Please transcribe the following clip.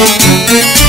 Música